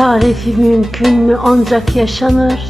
Tarifi mümkün mü ancak yaşanır.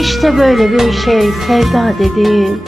İşte böyle bir şey sevda dediğin.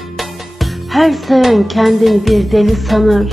Her seven kendini bir deli sanır.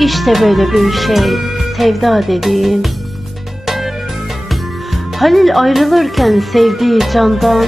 İşte böyle bir şey sevda dediğin. Halil ayrılırken sevdiği candan,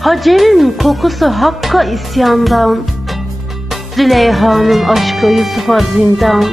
Hacer'in kokusu Hakk'a isyandan, Züleyha'nın aşkı Yusuf'a zindan.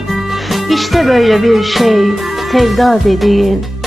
İşte böyle bir şey sevda dediğin.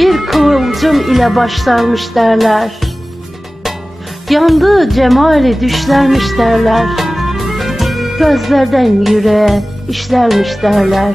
Bir kıvılcım ile başlarmış derler. Yandığı cemali düşlermiş derler. Gözlerden yüreğe işlermiş derler.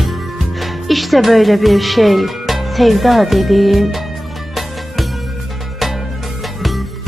İşte böyle bir şey sevda dediğin.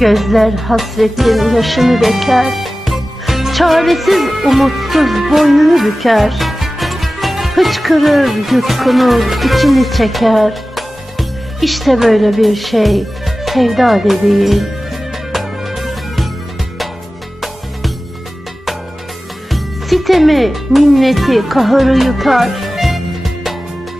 Gözler hasretin yaşını döker. Çaresiz umutsuz boynunu büker. Hıçkırır yutkunur içini çeker. İşte böyle bir şey sevda dediğin. Sitemi, minneti, kahırı yutar.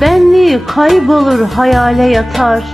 Benliği kaybolur hayale yatar.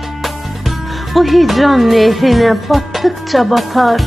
Bu hicran nehrine battıkça batar.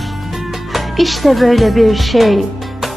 İşte böyle bir şey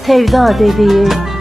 sevda dediğin.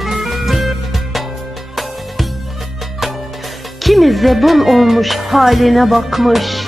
Kimi zebun olmuş haline bakmış.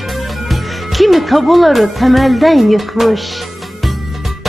Kimi tabuları temelden yıkmış.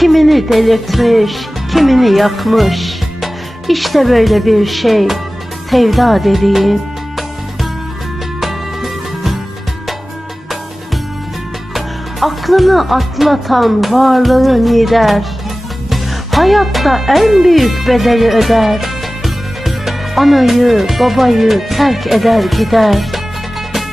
Kimini delirtmiş, kimini yakmış. İşte böyle bir şey sevda dediğin. Aklını atlatan varlığı nider. Hayatta en büyük bedeli öder. Anayı, babayı terk eder gider.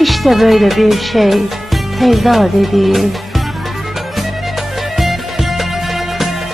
İşte böyle bir şey sevda dediğin.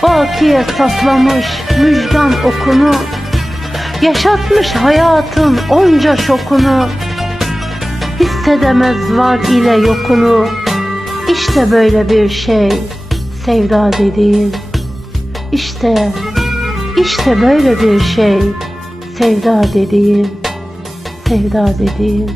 Bakiye saslamış müjgan okunu. Yaşatmış hayatın onca şokunu. Hissedemez var ile yokunu. İşte böyle bir şey sevda dediğin İşte, işte böyle bir şey sevda dediğin Sevda dediğin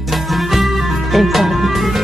Sevda